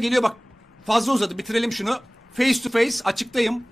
Geliyor bak. Fazla uzadı. Bitirelim şunu. Face to face. Açıktayım.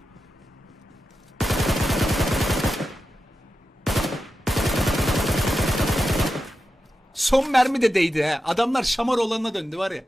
Son mermi de değdi he. Adamlar şamar olanına döndü var ya.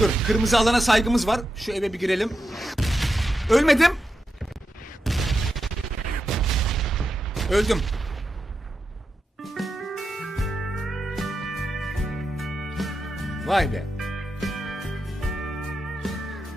Dur kırmızı alana saygımız var. Şu eve bir girelim. Ölmedim. Öldüm. Vay be.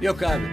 Yok abi.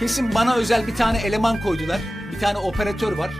Kesin bana özel bir tane eleman koydular. Bir tane operatör var.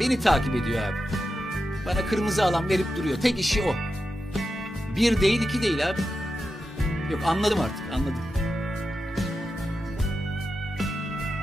Beni takip ediyor abi. Bana kırmızı alan verip duruyor. Tek işi o. Bir değil iki değil abi. Yok anladım artık anladım.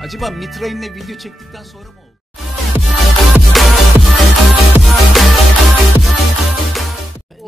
Acaba Mitrain'le video çektikten sonra mı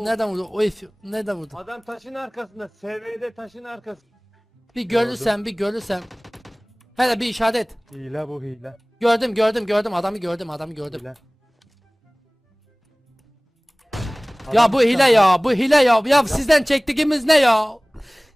Nereden vurdu? O F nereden vurdu? Adam taşın arkasında. SV'de taşın arkasında. Bir görürsem bir görürsem. Hele bir işaret. Hile bu hile. Gördüm gördüm gördüm adamı gördüm adamı gördüm. Hile. Ya bu hile ya bu hile ya. Ya sizden çektiğimiz ne ya?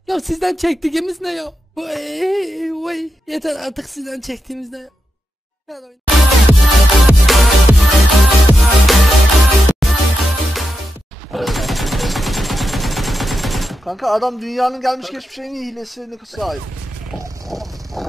Ya sizden çektiğimiz ne ya? Ey, vay. Yeter artık sizden çektiğimiz ne ya? Kanka adam dünyanın gelmiş geçmiş en iyi hilesine sahip.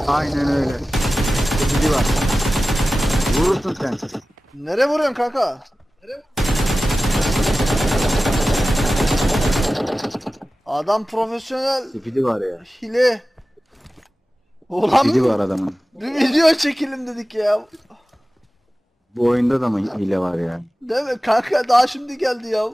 Aynen öyle. Biri var. Vurursun sen. Nereye vuruyorsun kanka? Adam profesyonel Spidi var ya. hile. Spidi Ulan var adamın. bir video çekelim dedik ya. Bu oyunda da mı hile var ya? Değil mi? Kanka daha şimdi geldi ya.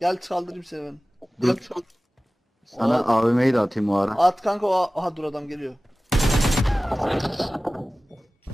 Gel çaldırayım seni ben. Dur. Sana AVM'yi de atayım o ara. At kanka o aha dur adam geliyor.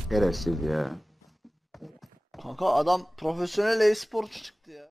Şerefsiz ya. Kanka adam profesyonel e-sporcu çıktı ya.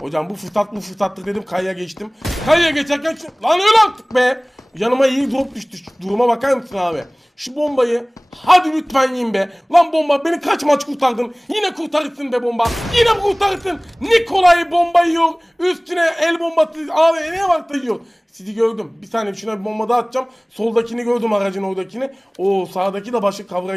Hocam bu fırsat bu fırsattır dedim kayaya geçtim. Kayaya geçerken şu... Lan öl artık be! Yanıma iyi drop düştü. Şu duruma bakar mısın abi? Şu bombayı hadi lütfen yiyin be. Lan bomba beni kaç maç kurtardın? Yine kurtarırsın be bomba. Yine kurtarırsın. Nikolay bomba yiyor. Üstüne el bombası ne var da yiyor. Sizi gördüm. Bir saniye şuna bir bomba daha atacağım. Soldakini gördüm aracın oradakini. O sağdaki de başı kavra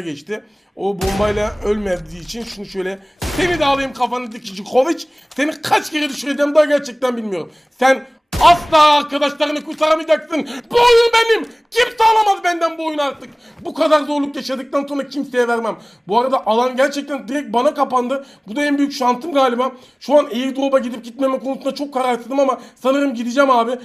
geçti. O bombayla ölmediği için şunu şöyle seni de alayım kafanı dikici Kovic. Seni kaç kere düşüreceğim daha gerçekten bilmiyorum. Sen asla arkadaşlarını kurtaramayacaksın. Bu oyun benim. Kimse alamaz benden bu oyunu artık. Bu kadar zorluk yaşadıktan sonra kimseye vermem. Bu arada alan gerçekten direkt bana kapandı. Bu da en büyük şansım galiba. Şu an airdrop'a gidip gitmeme konusunda çok kararsızım ama sanırım gideceğim abi.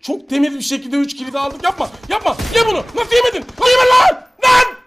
Çok temiz bir şekilde 3 kilidi aldık. Yapma yapma ye bunu. Nasıl yemedin? Yemedin lan? Lan!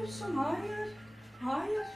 Yapıyorsun? Hayır. Hayır.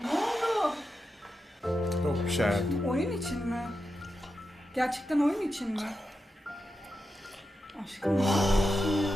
Ne oldu? Yok bir şey hayatım. Oyun için mi? Gerçekten oyun için mi? Aşkım ne yapıyorsun ya?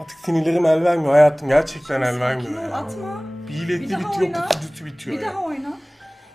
Artık sinirlerim el vermiyor hayatım. Gerçekten el Sakin vermiyor. ol, ya. atma. Bir Bir daha bitiyor, oyna. pusucusu bitiyor Bir ya. daha oyna.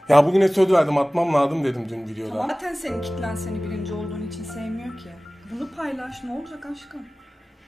Ya bugüne söz verdim atmam lazım dedim dün videoda. Zaten senin kitlen seni birinci olduğun için sevmiyor ki. Bunu paylaş. Ne olacak aşkım?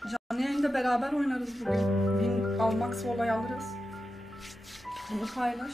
Canlı yayında beraber oynarız bugün. Bin almaksa olay alırız. Bunu paylaş.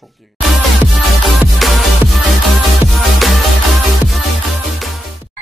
Çok iyi.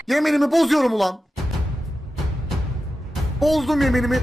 Yeminimi bozuyorum ulan. Bozdum yeminimi.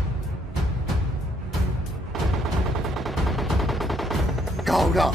Kavga.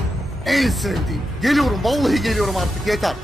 En sevdiğim. Geliyorum vallahi geliyorum artık yeter.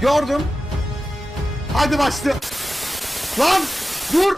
Gördüm. Hadi başla. Lan dur.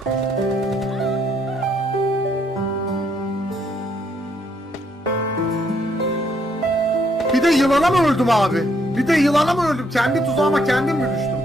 Bir de yılana mı öldüm abi? Bir de yılana mı öldüm? Kendi tuzağıma kendim mi düştüm?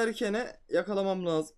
Erkene yakalamam lazım.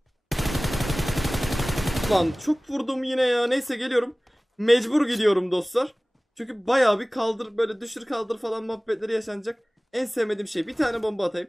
Lan çok vurdum yine ya. Neyse geliyorum. Mecbur gidiyorum dostlar. Çünkü bayağı bir kaldır böyle düşür kaldır falan muhabbetleri yaşanacak. En sevmediğim şey bir tane bomba atayım.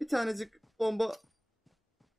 Bir tanecik bomba.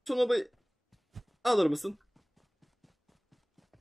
Bir alır mısın?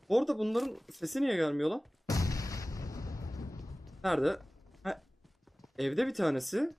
Orada bunların sesi niye gelmiyor lan? Nerede? Ha, evde bir tanesi.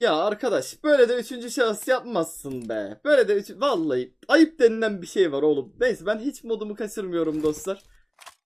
Ya arkadaş böyle de üçüncü şahıs yapmazsın be. Böyle de. Vallahi ayıp denilen bir şey var oğlum. Neyse ben hiç modumu kaçırmıyorum dostlar.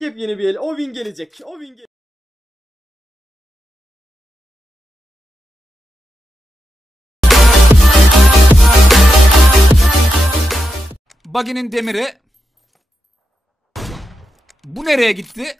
Yepyeni bir el. O win gelecek. O win gelecek. Buggy'nin demiri. Bu nereye gitti?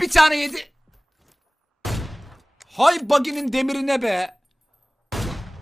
Bir tane yedi. Hay buggy'nin demirine be.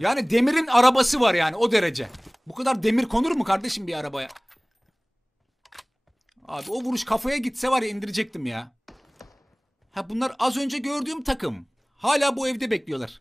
Yani demirin arabası var yani o derece. Bu kadar demir konur mu kardeşim bir arabaya? Abi o vuruş kafaya gitse var ya indirecektim ya. Ha bunlar az önce gördüğüm takım. Hala bu evde bekliyorlar.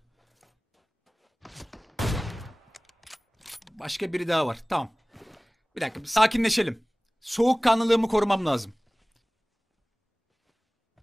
Başka biri daha var. Tamam. Bir dakika bir sakinleşelim. Soğukkanlılığımı korumam lazım.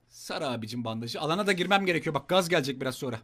Sar abicim bandajı. Alana da girmem gerekiyor. Bak gaz gelecek biraz sonra.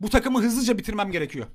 Bu takımı hızlıca bitirmem gerekiyor.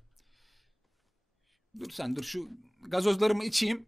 Dur sen dur şu gazozlarımı içeyim.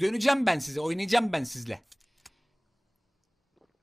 Döneceğim ben size. Oynayacağım ben sizle.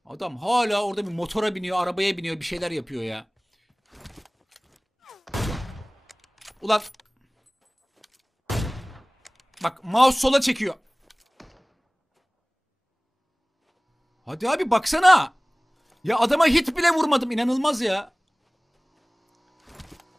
Adam hala orada bir motora biniyor, arabaya biniyor, bir şeyler yapıyor ya. Ulan Bak mouse sola çekiyor. Hadi abi baksana. Ya adama hit bile vurmadım inanılmaz ya.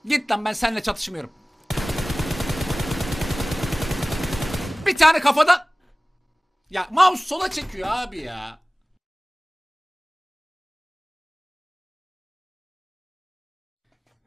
Git lan ben seninle çatışmıyorum. Bir tane kafadan. Ya mouse sola çekiyor abi ya.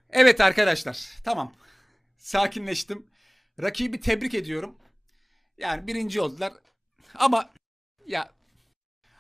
Evet arkadaşlar tamam. Sakinleştim. Rakibi tebrik ediyorum. Yani birinci oldular. Ama ya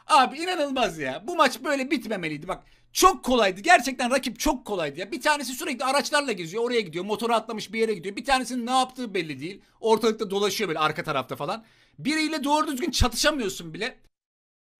abi inanılmaz ya. Bu maç böyle bitmemeliydi. Bak çok kolaydı. Gerçekten rakip çok kolaydı ya. Bir tanesi sürekli araçlarla geziyor. Oraya gidiyor. Motoru atlamış bir yere gidiyor. Bir tanesinin ne yaptığı belli değil. Ortalıkta dolaşıyor böyle arka tarafta falan. Biriyle doğru düzgün çatışamıyorsun bile.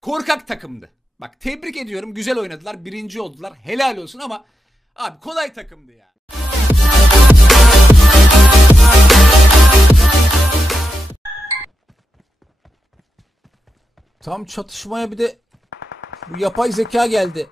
Korkak takımdı. Bak tebrik ediyorum. Güzel oynadılar. Birinci oldular. Helal olsun ama abi kolay takımdı ya. Tam çatışmaya bir de bu yapay zeka geldi.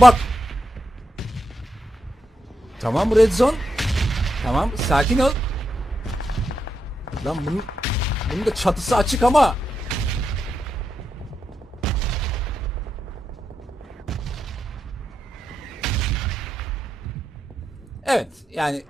Bak. Tamam Red Zone. Tamam sakin ol. Lan bunun, bunun da çatısı açık ama. Evet yani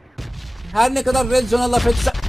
her ne kadar Red Zone'a laf etse...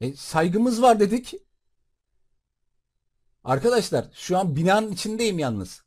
E, saygımız var dedik. Arkadaşlar şu an binanın içindeyim yalnız.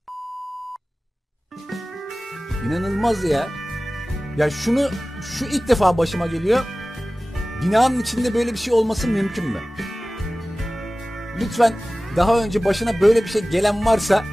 İnanılmaz ya. Ya şunu şu ilk defa başıma geliyor. Binanın içinde böyle bir şey olması mümkün mü? Lütfen daha önce başına böyle bir şey gelen varsa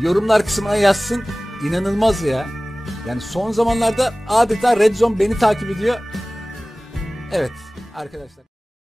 yorumlar kısmına yazsın. İnanılmaz ya. Yani son zamanlarda adeta Red Zone beni takip ediyor. Evet arkadaşlar.